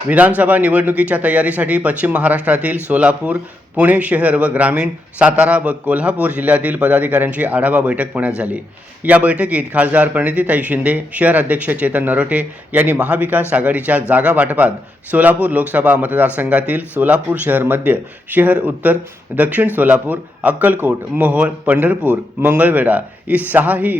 विधानसभा निवडणुकीच्या तयारीसाठी पश्चिम महाराष्ट्रातील सोलापूर पुणे शहर व ग्रामीण सातारा व कोल्हापूर जिल्ह्यातील पदाधिकाऱ्यांची आढावा बैठक पुण्यात झाली. या बैठकीत खासदार प्रणितीताई शिंदे शहर अध्यक्ष चेतन नरोटे यांनी महाविकास आघाडीच्या जागा वाटपात सोलापूर लोकसभा मतदारसंघातील सोलापूर शहर मध्य शहर उत्तर दक्षिण सोलापूर अक्कलकोट मोहोळ पंढरपूर मंगळवेढा ही सहाही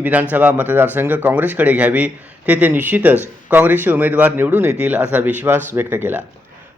विधानसभा मतदारसंघ काँग्रेसकडे घ्यावी तेथे निश्चितच काँग्रेसचे उमेदवार निवडून येतील असा विश्वास व्यक्त केला.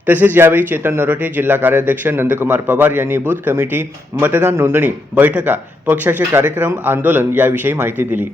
तसेच यावेळी चेतन नरोटे जिल्हा कार्याध्यक्ष नंदकुमार पवार यांनी बूथ कमिटी मतदान नोंदणी बैठका पक्षाचे कार्यक्रम आंदोलन याविषयी माहिती दिली.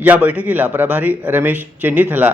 या बैठकीला प्रभारी रमेश चेन्नीथला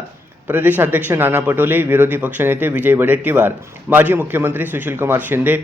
प्रदेशाध्यक्ष नाना पटोले विरोधी पक्षनेते विजय वडेट्टीवार माजी मुख्यमंत्री सुशीलकुमार शिंदे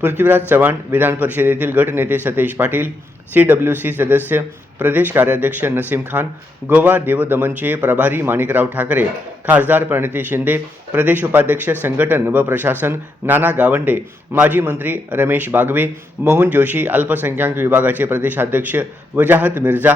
पृथ्वीराज चव्हाण विधान परिषदेतील गटनेते Satej Patil C W C सदस्य प्रदेश कार्याध्यक्ष नसीम खान गोवा देवदमनचे प्रभारी माणिकराव ठाकरे खासदार प्रणिती शिंदे प्रदेश उपाध्यक्ष संघटन व प्रशासन नाना गावंडे माजी मंत्री रमेश बागवे मोहन जोशी अल्पसंख्याक विभागाचे प्रदेशाध्यक्ष वजाहत मिर्झा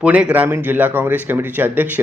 पुणे ग्रामीण जिल्हा काँग्रेस कमिटीचे अध्यक्ष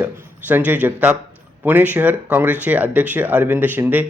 संजय जगताप पुणे शहर काँग्रेसचे अध्यक्ष अरविंद शिंदे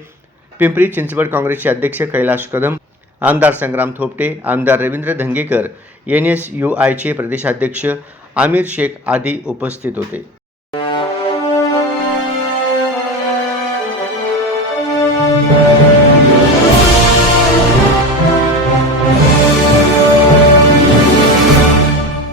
पिंपरी चिंचवड काँग्रेसचे अध्यक्ष कैलाश कदम आमदार संग्राम थोपटे आमदार Ravindra Dhangekar N S U आयचे प्रदेशाध्यक्ष आमिर शेख आदी उपस्थित होते.